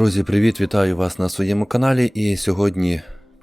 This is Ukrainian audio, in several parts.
Друзі, привіт! Вітаю вас на своєму каналі. І сьогодні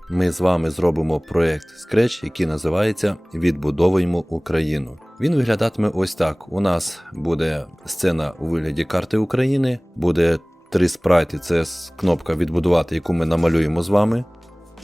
ми з вами зробимо проект Scratch, який називається Відбудовуємо Україну. Він виглядатиме ось так: у нас буде сцена у вигляді карти України, буде три спрайти. Це кнопка відбудувати, яку ми намалюємо з вами.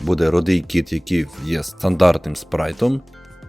Буде родий кіт, який є стандартним спрайтом.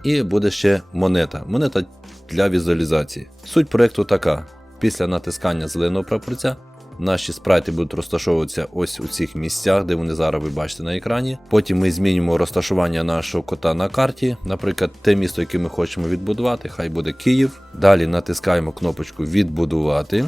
І буде ще монета. Монета для візуалізації. Суть проекту така: після натискання зеленого прапорця Наші спрайти будуть розташовуватися ось у цих місцях, де вони зараз ви бачите на екрані. Потім ми змінюємо розташування нашого кота на карті. Наприклад, те місто, яке ми хочемо відбудувати, хай буде Київ. Далі натискаємо кнопочку Відбудувати.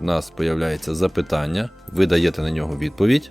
У нас з'являється запитання, ви даєте на нього відповідь.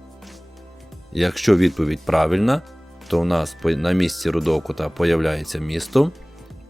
Якщо відповідь правильна, то у нас на місці рудого кота появляється місто,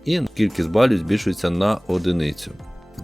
і кількість балів збільшується на одиницю.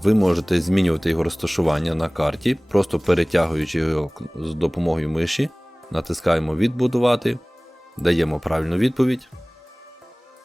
Ви можете змінювати його розташування на карті, просто перетягуючи його з допомогою миші. Натискаємо Відбудувати, даємо правильну відповідь.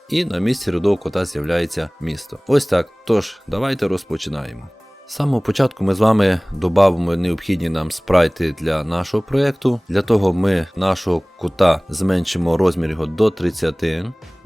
І на місці рядового кота з'являється місто. Ось так. Тож, давайте розпочинаємо. З самого початку ми з вами додамо необхідні нам спрайти для нашого проєкту. Для того ми нашого кута зменшимо розмір його до 30.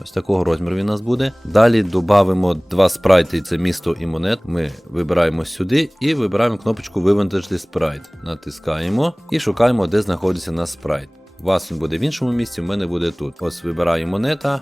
Ось такого розміру він у нас буде. Далі додамо два спрайти, це місто і монет. Ми вибираємо сюди і вибираємо кнопочку Вивантажити спрайт. Натискаємо і шукаємо, де знаходиться наш спрайт. У вас він буде в іншому місці, в мене буде тут. Ось вибираю монета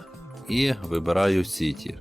і вибираю City.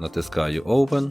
Натискаю Open.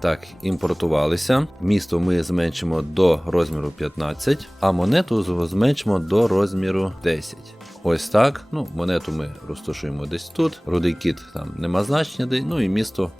Так, імпортувалися. Місто ми зменшимо до розміру 15, а монету зменшимо до розміру 10. Ось так. Ну, монету ми розташуємо десь тут. Рудий кіт там нема значення де. Ну і місто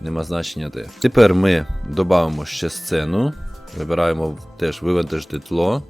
нема значення де. Тепер ми додамо ще сцену. Вибираємо теж вивантажити тло.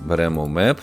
Беремо меп.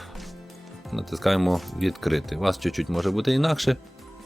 Натискаємо відкрити. У вас чуть-чуть може бути інакше.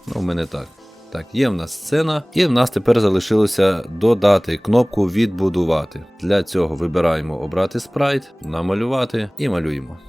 Ну, у мене так. Так, є в нас сцена, і в нас тепер залишилося додати кнопку відбудувати. Для цього вибираємо обрати спрайт, намалювати і малюємо.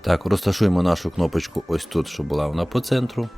Так, розташуємо нашу кнопочку ось тут, щоб була вона по центру.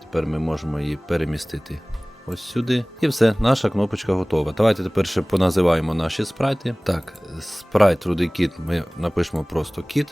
Тепер ми можемо її перемістити ось сюди. І все, наша кнопочка готова. Давайте тепер ще поназиваємо наші спрайти. Так, спрайт рудий кіт ми напишемо просто кіт.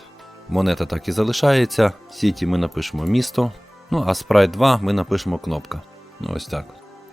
Монета так і залишається. Сіті ми напишемо місто. Ну а спрайт 2 ми напишемо кнопка. Ну ось так.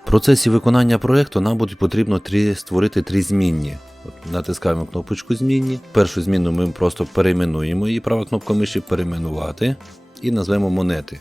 В процесі виконання проєкту нам буде потрібно три, створити три змінні. От, натискаємо кнопочку змінні. Першу змінну ми просто перейменуємо її, права кнопка миші перейменувати і назвемо монети.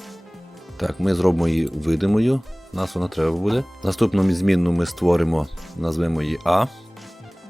Так, ми зробимо її видимою. Нас вона треба буде. Наступну змінну ми створимо, назвемо її А.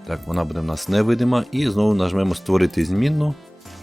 Так, вона буде в нас невидима. І знову нажмемо створити змінну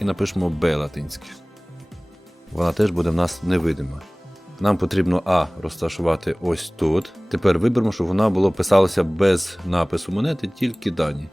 і напишемо Б латинське. Вона теж буде в нас невидима. Нам потрібно А розташувати ось тут. Тепер виберемо, щоб вона було писалося без напису монети, тільки дані.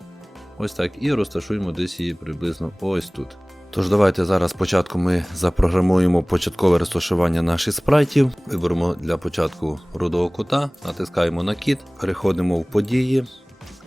Ось так. І розташуємо десь її приблизно ось тут. Тож давайте зараз спочатку ми запрограмуємо початкове розташування наших спрайтів. Виберемо для початку рудого кута, натискаємо на кіт, переходимо в події.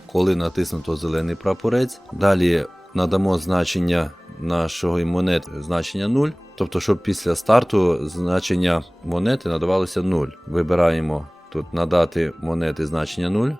Коли натиснуто зелений прапорець, далі надамо значення нашої монети значення 0. Тобто, щоб після старту значення монети надавалося 0. Вибираємо тут надати монети значення 0.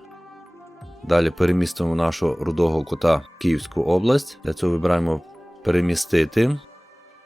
Далі перемістимо нашого рудого кота в Київську область. Для цього вибираємо перемістити.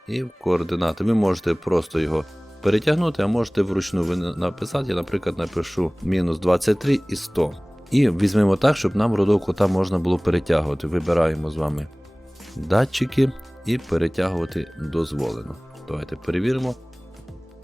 І в координати. Ви можете просто його перетягнути, а можете вручну написати. Я, наприклад, напишу мінус 23 і 100. І візьмемо так, щоб нам рудого кота можна було перетягувати. Вибираємо з вами датчики і перетягувати дозволено. Давайте перевіримо.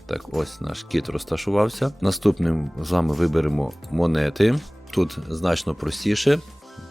Так, ось наш кіт розташувався. Наступним з вами виберемо монети. Тут значно простіше.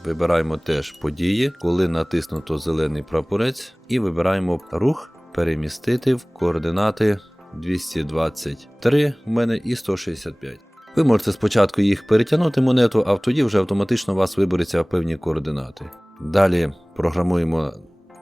Вибираємо теж події, коли натиснуто зелений прапорець, і вибираємо рух перемістити в координати 223 в мене і 165. Ви можете спочатку їх перетягнути монету, а тоді вже автоматично у вас вибереться певні координати. Далі програмуємо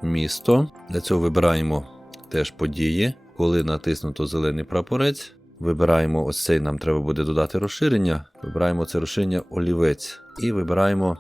місто. Для цього вибираємо теж події. Коли натиснуто зелений прапорець, вибираємо ось цей, нам треба буде додати розширення. Вибираємо це розширення олівець і вибираємо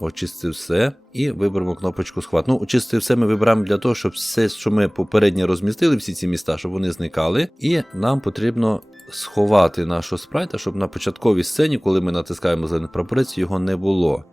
очисти все і виберемо кнопочку схват. Ну, очисти все ми вибираємо для того, щоб все, що ми попередньо розмістили, всі ці міста, щоб вони зникали. І нам потрібно сховати нашого спрайта, щоб на початковій сцені, коли ми натискаємо зелений прапорець, його не було.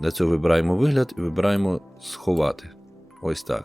Для цього вибираємо вигляд і вибираємо сховати. Ось так.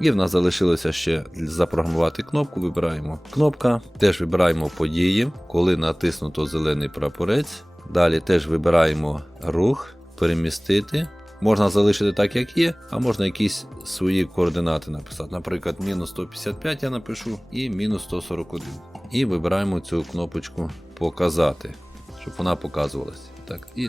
І в нас залишилося ще запрограмувати кнопку. Вибираємо кнопка, теж вибираємо події, коли натиснуто зелений прапорець. Далі теж вибираємо рух, перемістити. Можна залишити так, як є, а можна якісь свої координати написати. Наприклад, мінус 155 я напишу і мінус 141. І вибираємо цю кнопочку Показати, щоб вона показувалася. Так, і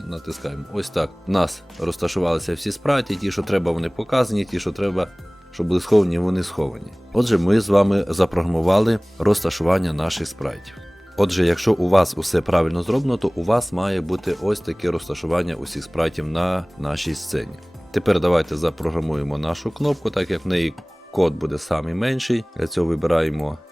натискаємо. Ось так. У нас розташувалися всі спраті, ті, що треба, вони показані, ті, що треба, щоб були сховані, вони сховані. Отже, ми з вами запрограмували розташування наших спрайтів. Отже, якщо у вас усе правильно зроблено, то у вас має бути ось таке розташування усіх спрайтів на нашій сцені. Тепер давайте запрограмуємо нашу кнопку, так як в неї код буде самий менший. Для цього вибираємо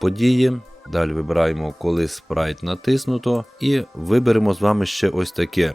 події. Далі вибираємо, коли спрайт натиснуто, і виберемо з вами ще ось таке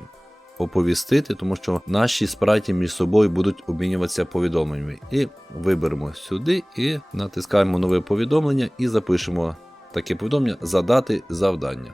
оповістити, тому що наші спрайти між собою будуть обмінюватися повідомленнями. І виберемо сюди і натискаємо нове повідомлення і запишемо таке повідомлення задати завдання.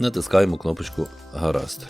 І натискаємо кнопочку Гаразд.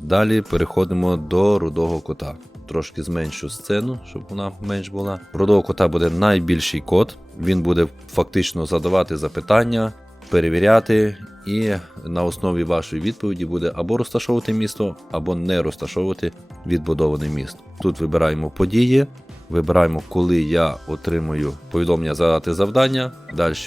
Далі переходимо до рудого кота. Трошки зменшу сцену, щоб вона менш була. Рудого кота буде найбільший код. Він буде фактично задавати запитання, перевіряти, і на основі вашої відповіді буде або розташовувати місто, або не розташовувати відбудоване місто. Тут вибираємо події, вибираємо, коли я отримую повідомлення задати завдання. Далі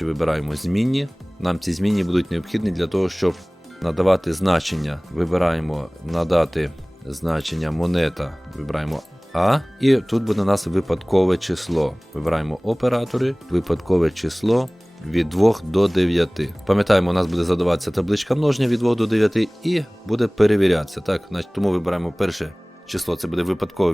вибираємо змінні. Нам ці змінні будуть необхідні для того, щоб надавати значення. Вибираємо надати значення монета, вибираємо А, і тут буде у нас випадкове число. Вибираємо оператори, випадкове число від 2 до 9. Пам'ятаємо, у нас буде задаватися табличка множення від 2 до 9 і буде перевірятися. Так, тому вибираємо перше число, це буде випадкове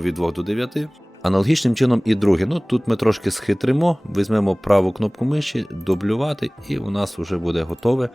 від 2 до 9. Аналогічним чином і друге. Ну тут ми трошки схитримо, візьмемо праву кнопку миші, дублювати, і у нас вже буде готове.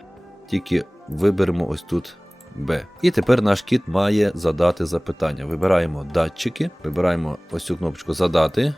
Тільки виберемо ось тут B. І тепер наш кіт має задати запитання. Вибираємо датчики, вибираємо ось цю кнопочку Задати.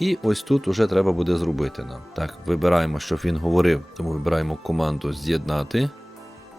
І ось тут уже треба буде зробити нам. Так, вибираємо, щоб він говорив, тому вибираємо команду З'єднати.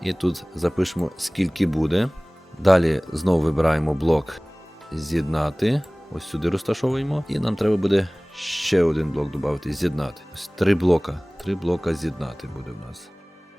І тут запишемо, скільки буде. Далі знову вибираємо блок З'єднати. Ось сюди розташовуємо. І нам треба буде ще один блок додати, з'єднати. Ось три блока. Три блока з'єднати буде в нас.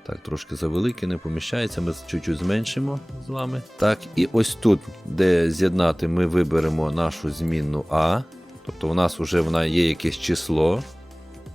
Так, трошки завеликий, не поміщається, ми чуть-чуть зменшимо з вами. Так, і ось тут, де з'єднати, ми виберемо нашу змінну А. Тобто у нас вже вона є якесь число.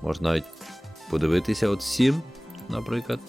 Можна навіть подивитися, от 7, наприклад.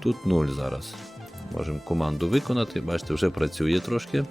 Тут 0 зараз. Можемо команду виконати. Бачите, вже працює трошки.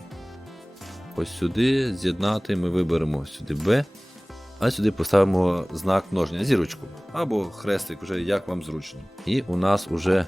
Ось сюди з'єднати ми виберемо сюди B. А сюди поставимо знак множення, зірочку. Або хрестик, вже як вам зручно. І у нас уже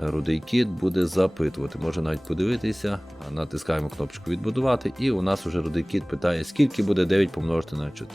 рудий кіт буде запитувати. Може навіть подивитися. Натискаємо кнопочку відбудувати, і у нас вже рудий кіт питає, скільки буде 9 помножити на 4.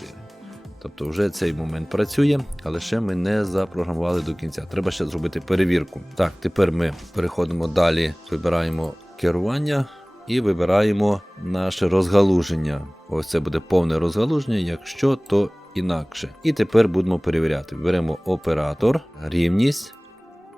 Тобто вже цей момент працює, але ще ми не запрограмували до кінця. Треба ще зробити перевірку. Так, тепер ми переходимо далі, вибираємо керування і вибираємо наше розгалуження. Ось це буде повне розгалуження, якщо то інакше. І тепер будемо перевіряти. Беремо оператор, рівність.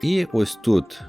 І ось тут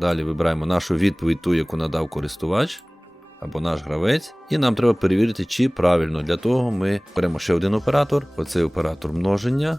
далі вибираємо нашу відповідь, ту, яку надав користувач або наш гравець. І нам треба перевірити, чи правильно. Для того ми беремо ще один оператор, оцей оператор множення.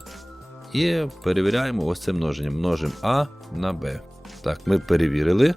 І перевіряємо ось це множення. Множимо А на Б. Так, ми перевірили.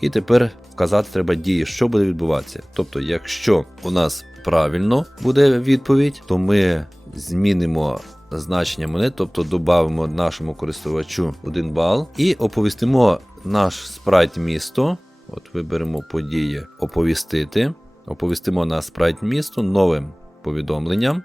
І тепер вказати треба дії, що буде відбуватися. Тобто, якщо у нас правильно буде відповідь, то ми змінимо значення монет, тобто додамо нашому користувачу 1 бал і оповістимо наш спрайт місто. От виберемо події оповістити. Оповістимо на спрайт місто новим повідомленням,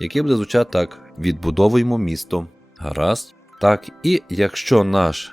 яке буде звучати так: відбудовуємо місто. Гаразд. Так, і якщо наш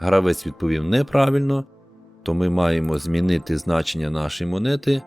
гравець відповів неправильно, то ми маємо змінити значення нашої монети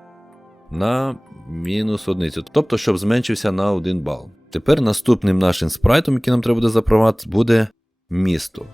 на мінус одиницю. Тобто, щоб зменшився на 1 бал. Тепер наступним нашим спрайтом, який нам треба буде запровадити, буде місто.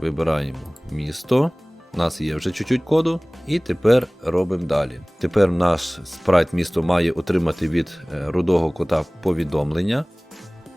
Вибираємо місто. У нас є вже чуть-чуть коду, і тепер робимо далі. Тепер наш спрайт місто має отримати від е, рудого кота повідомлення.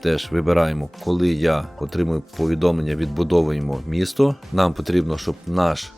Теж вибираємо, коли я отримую повідомлення, відбудовуємо місто. Нам потрібно, щоб наш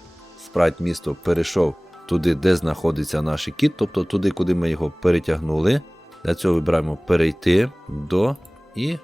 спрайт місто перейшов туди, де знаходиться наш кіт, тобто туди, куди ми його перетягнули. Для цього вибираємо перейти до і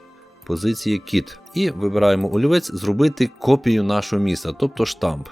позиції кіт. І вибираємо олівець зробити копію нашого міста, тобто штамп.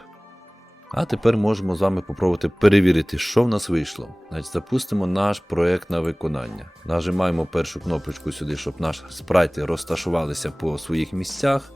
А тепер можемо з вами попробувати перевірити, що в нас вийшло. Значить, запустимо наш проект на виконання. Нажимаємо першу кнопочку сюди, щоб наші спрайти розташувалися по своїх місцях.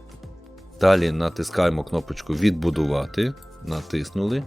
Далі натискаємо кнопочку Відбудувати. Натиснули.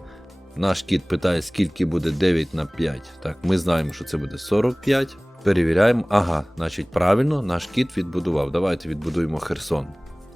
Наш кіт питає, скільки буде 9 на 5. Так, ми знаємо, що це буде 45. Перевіряємо. Ага, значить правильно, наш кіт відбудував. Давайте відбудуємо Херсон.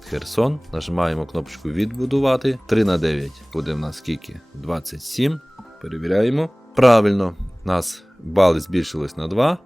Херсон. Нажимаємо кнопочку Відбудувати. 3 на 9 буде в нас скільки? 27. Перевіряємо. Правильно, у нас бали збільшились на 2.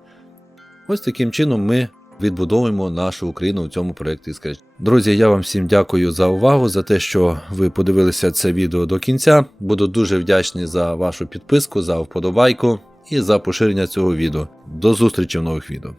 Ось таким чином ми відбудовуємо нашу Україну у цьому проєкті Scratch. Друзі, я вам всім дякую за увагу, за те, що ви подивилися це відео до кінця. Буду дуже вдячний за вашу підписку, за вподобайку і за поширення цього відео. До зустрічі в нових відео.